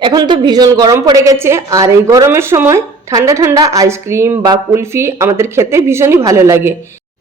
এখন তো ভীষণ গরম পড়ে গেছে, আর এই গরমের সময় ঠান্ডা ঠান্ডা আইসক্রিম বা কুলফি আমাদের খেতে ভীষণই ভালো লাগে।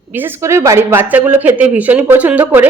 বিশেষ করে বাড়ির বাচ্চাগুলো খেতে ভীষণই পছন্দ করে।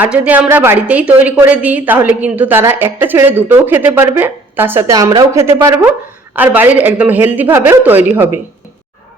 আর যদি আমরা বাড়িতেই তৈরি করে দিই, তাহলে কিন্তু তারা একটা ছেড়ে দুটোও খেতে পারবে, তার সাথে আমরাও খেতে পারব, আর বাড়ির একদম হেলদিভাবেও তৈরি হবে।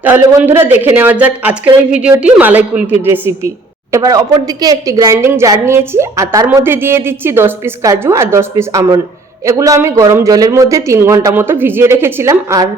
তাহলে বন্ধুরা দেখে নেওয়া যাক আজকের এই ভিডিওটি মালাই কুলফির রেসিপি এবার অপর দিকে একটি গ্রাইন্ডিং জার নিয়েছি, আর তার মধ্যে দিয়ে দিচ্ছি দশ পিস কাজু আর দশ পিস আমন্ড। এগুলো আমি গরম জলের মধ্যে তিন ঘণ্টা মতো ভিজিয়ে রেখেছিলাম আর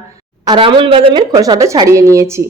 আর আমন বাদামের খোসাটা ছাড়িয়ে নিয়েছি।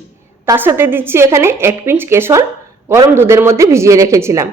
তার সাথে দিচ্ছি এখানে এক পিঞ্চ কেশর গরম দুধের মধ্যে ভিজিয়ে রেখেছিলাম।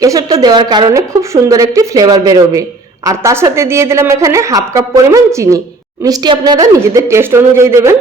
কেশরটা দেওয়ার কারণে খুব সুন্দর একটি ফ্লেভার বেরোবে। আর তার সাথে দিয়ে দিলাম এখানে হাফ কাপ পরিমাণ চিনি। মিষ্টি আপনারা নিজেদের টেস্ট অনুযায়ী দেবেন।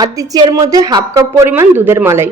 আর দিচ্ছি এর মধ্যে হাফ কাপ পরিমাণ দুধের মালাই।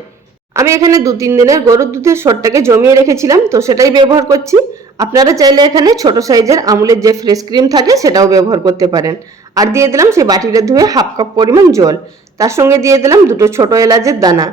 আমি এখানে দু তিন দিনের গরুর দুধের সরটাকে জমিয়ে রেখেছিলাম, তো সেটাই ব্যবহার করছি। আপনারা চাইলে এখানে ছোট সাইজের আমুলের যে ফ্রেশ ক্রিম থাকে সেটাও ব্যবহার করতে পারেন। আর দিয়ে দিলাম সেই বাটিটা ধুয়ে হাফ কাপ পরিমাণ জল। তার সঙ্গে দিয়ে দিলাম দুটো ছোট এলাচের দানা।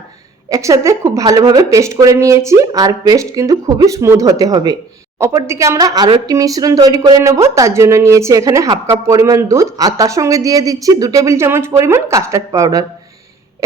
একসাথে খুব ভালোভাবে পেস্ট করে নিয়েছি, আর পেস্ট কিন্তু খুবই স্মুথ হতে হবে। অপরদিকে আমরা আরও একটি মিশ্রণ তৈরি করে নেব, তার জন্য নিয়েছি এখানে হাফ কাপ পরিমাণ দুধ, আর তার সঙ্গে দিয়ে দিচ্ছি দু টেবিল চামচ পরিমাণ কাস্টার্ড পাউডার।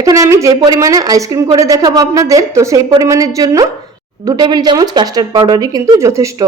এখানে আমি যে পরিমাণে আইসক্রিম করে দেখাবো আপনাদের, তো সেই পরিমাণের জন্য দু টেবিল চামচ কাস্টার্ড পাউডারই কিন্তু যথেষ্ট।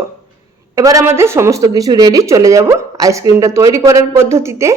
এবার আমাদের সমস্ত কিছু রেডি চলে যাব আইসক্রিমটা তৈরি করার পদ্ধতিতে।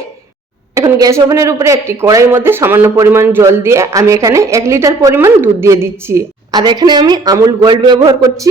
এখন গ্যাস ওভেনের উপরে একটি কড়াইয়ের মধ্যে সামান্য পরিমাণ জল দিয়ে আমি এখানে এক লিটার পরিমাণ দুধ দিয়ে দিচ্ছি। আর এখানে আমি আমুল গোল্ড ব্যবহার করছি।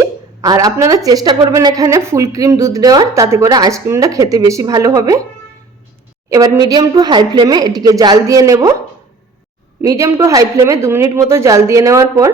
আর আপনারা চেষ্টা করবেন এখানে ফুল ক্রিম দুধ নেওয়ার, তাতে করে আইসক্রিমটা খেতে বেশি ভালো হবে। এবার মিডিয়াম টু হাই ফ্লেমে এটিকে জাল দিয়ে নেব। মিডিয়াম টু হাই ফ্লেমে দু মিনিট মতো জাল দিয়ে নেওয়ার পর,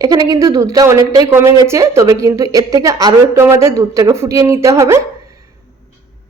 এখানে কিন্তু দুধটা অনেকটাই কমে গেছে, তবে কিন্তু এর থেকে আরও একটু আমাদের দুধটাকে ফুটিয়ে নিতে হবে।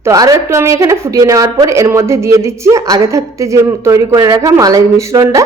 তো আরও একটু আমি এখানে ফুটিয়ে নেওয়ার পর এর মধ্যে দিয়ে দিচ্ছি, আগে থাকতে যে তৈরি করে রাখা মালাইয়ের মিশ্রণটা,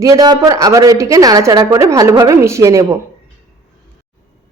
দিয়ে দেওয়ার পর আবারও এটিকে নাড়াচাড়া করে ভালোভাবে মিশিয়ে নেব।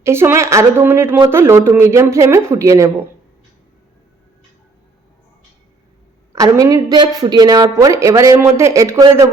এই সময় আরও দু মিনিট মতো লো টু মিডিয়াম ফ্লেমে ফুটিয়ে নেব। আর মিনিট দুয়েক ফুটিয়ে নেওয়ার পর এবার এর মধ্যে এড করে দেব।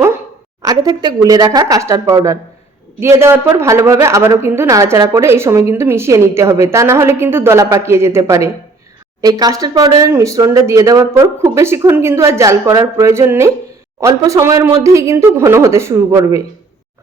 আগে থাকতে গুলে রাখা কাস্টার্ড পাউডার দিয়ে দেওয়ার পর ভালোভাবে আবারও কিন্তু নাড়াচাড়া করে এই সময় কিন্তু মিশিয়ে নিতে হবে। তা না হলে কিন্তু দলা পাকিয়ে যেতে পারে। এই কাস্টার্ড পাউডারের মিশ্রণটা দিয়ে দেওয়ার পর খুব বেশিক্ষণ কিন্তু আর জাল করার প্রয়োজন নেই। অল্প সময়ের মধ্যেই কিন্তু ঘন হতে শুরু করবে।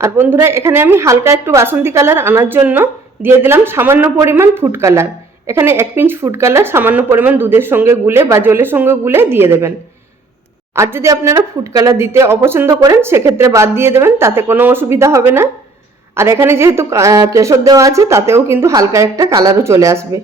আর বন্ধুরা, এখানে আমি হালকা একটু বাসন্তী কালার আনার জন্য দিয়ে দিলাম সামান্য পরিমাণ ফুড কালার এখানে এক পিঞ্চ ফুড কালার সামান্য পরিমাণ দুধের সঙ্গে গুলে বা জলের সঙ্গে গুলে দিয়ে দেবেন। আর যদি আপনারা ফুড কালার দিতে অপছন্দ করেন, সেক্ষেত্রে বাদ দিয়ে দেবেন, তাতে কোনো অসুবিধা হবে না। আর এখানে যেহেতু কেশর দেওয়া আছে, তাতেও কিন্তু হালকা একটা কালারও চলে আসবে।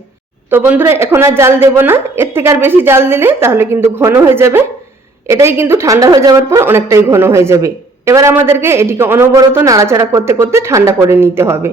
তো বন্ধুরা, এখন আর জাল দেবো না। এর থেকে আর বেশি জাল দিলে তাহলে কিন্তু ঘন হয়ে যাবে। এটাই কিন্তু ঠান্ডা হয়ে যাওয়ার পর অনেকটাই ঘন হয়ে যাবে। এবার আমাদেরকে এটিকে অনবরত নাড়াচাড়া করতে করতে ঠান্ডা করে নিতে হবে।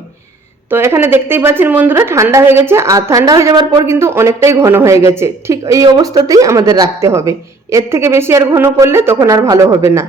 তো এখানে দেখতেই পাচ্ছেন বন্ধুরা, ঠান্ডা হয়ে গেছে আর ঠান্ডা হয়ে যাওয়ার পর কিন্তু অনেকটাই ঘন হয়ে গেছে। ঠিক এই অবস্থাতেই আমাদের রাখতে হবে। এর থেকে বেশি আর ঘন করলে তখন আর ভালো হবে না।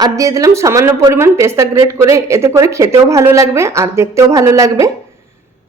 আর দিয়ে দিলাম সামান্য পরিমাণ পেস্তা গ্রেট করে, এতে করে খেতেও ভালো লাগবে আর দেখতেও ভালো লাগবে।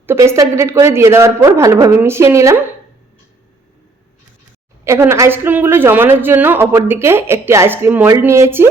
তো পেস্তা গ্রেট করে দিয়ে দেওয়ার পর ভালোভাবে মিশিয়ে নিলাম। এখন আইসক্রিমগুলো জমানোর জন্য অপর দিকে একটি আইসক্রিম মোল্ড নিয়েছি।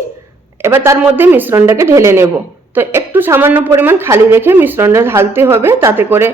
এবার তার মধ্যে মিশ্রণটাকে ঢেলে নেব। তো একটু সামান্য পরিমাণ খালি রেখে মিশ্রণটা ঢালতে হবে, তাতে করে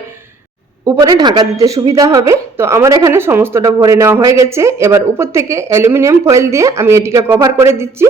উপরে ঢাকা দিতে সুবিধা হবে। তো আমার এখানে সমস্তটা ভরে নেওয়া হয়ে গেছে। এবার উপর থেকে অ্যালুমিনিয়াম ফয়েল দিয়ে আমি এটিকে কভার করে দিচ্ছি।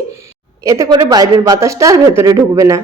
এতে করে বাইরের বাতাসটা আর ভেতরে ঢুকবে না।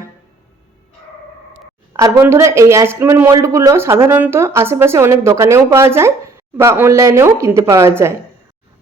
আর বন্ধুরা, এই আইসক্রিমের মোল্ডগুলো সাধারণত আশেপাশে অনেক দোকানেও পাওয়া যায় বা অনলাইনেও কিনতে পাওয়া যায়।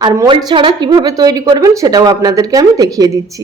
আর মোল্ড ছাড়া কীভাবে তৈরি করবেন সেটাও আপনাদেরকে আমি দেখিয়ে দিচ্ছি।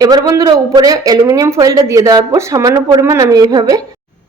এবার বন্ধুরা উপরে অ্যালুমিনিয়াম ফয়েলটা দিয়ে দেওয়ার পর সামান্য পরিমাণ আমি এইভাবে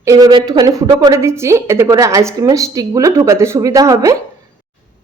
এইভাবে একটুখানি ফুটো করে দিচ্ছি। এতে করে আইসক্রিমের স্টিকগুলো ঢোকাতে সুবিধা হবে।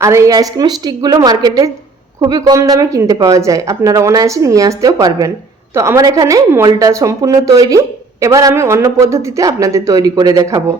আর এই আইসক্রিমের স্টিকগুলো মার্কেটে খুবই কম দামে কিনতে পাওয়া যায়। আপনারা অনায়াসে নিয়ে আসতেও পারবেন। তো আমার এখানে মলটা সম্পূর্ণ তৈরি। এবার আমি অন্য পদ্ধতিতে আপনাদের তৈরি করে দেখাবো।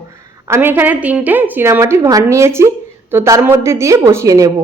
আমি এখানে তিনটে চীনামাটির ভাঁড় নিয়েছি। তো তার মধ্যে দিয়ে বসিয়ে নেব।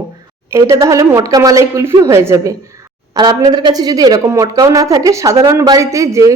এইটা তাহলে মটকা মালাই কুলফি হয়ে যাবে। আর আপনাদের কাছে যদি এরকম মটকাও না থাকে, সাধারণ বাড়িতে যে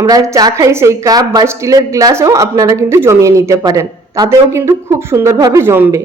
আমরা চা খাই সেই কাপ বা স্টিলের গ্লাসেও আপনারা কিন্তু জমিয়ে নিতে পারেন। তাতেও কিন্তু খুব সুন্দরভাবে জমবে।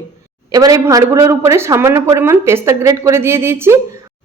এবার এই ভাঁড়গুলোর উপরে সামান্য পরিমাণ পেস্তা গ্রেট করে দিয়ে দিয়েছি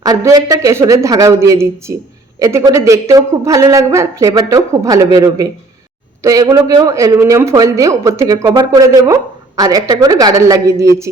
আর দু একটা কেশরের ধাগাও দিয়ে দিচ্ছি। এতে করে দেখতেও খুব ভালো লাগবে আর ফ্লেভারটাও খুব ভালো বেরোবে। তো এগুলোকেও অ্যালুমিনিয়াম ফয়েল দিয়ে উপর থেকে কভার করে দেব আর একটা করে গার্ডার লাগিয়ে দিয়েছি।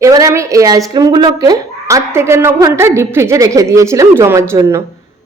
এবারে আমি এই আইসক্রিমগুলোকে আট থেকে ন ঘণ্টা ডিপ ফ্রিজে রেখে দিয়েছিলাম জমার জন্য।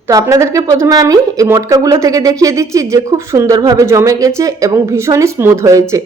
তো আপনাদেরকে প্রথমে আমি এই মটকাগুলো থেকে দেখিয়ে দিচ্ছি যে খুব সুন্দরভাবে জমে গেছে এবং ভীষণই স্মুথ হয়েছে।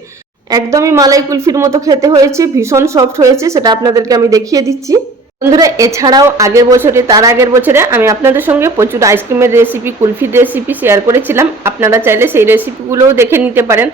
একদমই মালাই কুলফির মতো খেতে হয়েছে, ভীষণ সফট হয়েছে, সেটা আপনাদেরকে আমি দেখিয়ে দিচ্ছি। বন্ধুরা, এছাড়াও আগের বছরে, তার আগের বছরে আমি আপনাদের সঙ্গে প্রচুর আইসক্রিমের রেসিপি কুলফির রেসিপি শেয়ার করেছিলাম। আপনারা চাইলে সেই রেসিপিগুলোও দেখে নিতে পারেন।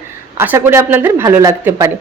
আশা করি আপনাদের ভালো লাগতে পারে।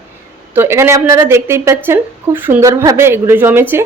তো এখানে আপনারা দেখতেই পাচ্ছেন, খুব সুন্দরভাবে এগুলো জমেছে।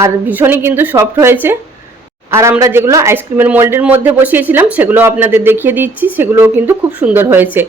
আর ভীষণই কিন্তু সফট হয়েছে। আর আমরা যেগুলো আইসক্রিমের মোল্ডের মধ্যে বসিয়েছিলাম, সেগুলো আপনাদের দেখিয়ে দিচ্ছি, সেগুলোও কিন্তু খুব সুন্দর হয়েছে।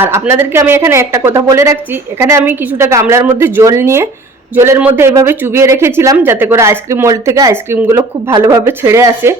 আর আপনাদেরকে আমি এখানে একটা কথা বলে রাখছি, এখানে আমি কিছুটা গামলার মধ্যে জল নিয়ে, জলের মধ্যে এইভাবে চুবিয়ে রেখেছিলাম, যাতে করে আইসক্রিম মোল্ড থেকে আইসক্রিমগুলো খুব ভালোভাবে ছেড়ে আসে।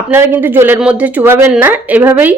আপনারা কিন্তু জলের মধ্যে চুবাবেন না, এভাবেই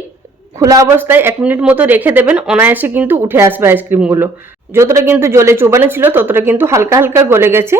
খোলা অবস্থায় এক মিনিট মতো রেখে দেবেন, অনায়াসে কিন্তু উঠে আসবে আইসক্রিমগুলো যতটা কিন্তু জলে চুবানো ছিল, ততটা কিন্তু হালকা হালকা গলে গেছে।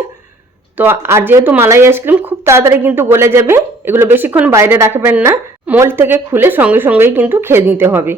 তো আর যেহেতু মালাই আইসক্রিম খুব তাড়াতাড়ি কিন্তু গলে যাবে, এগুলো বেশিক্ষণ বাইরে রাখবেন না, মল থেকে খুলে সঙ্গে সঙ্গেই কিন্তু খেয়ে নিতে হবে।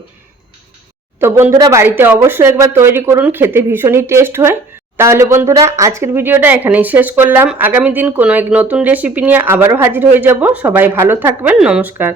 তো বন্ধুরা, বাড়িতে অবশ্যই একবার তৈরি করুন, খেতে ভীষণই টেস্ট হয়। তাহলে বন্ধুরা, আজকের ভিডিওটা এখানেই শেষ করলাম। আগামী দিন কোনো এক নতুন রেসিপি নিয়ে আবারও হাজির হয়ে যাব। সবাই ভালো থাকবেন, নমস্কার।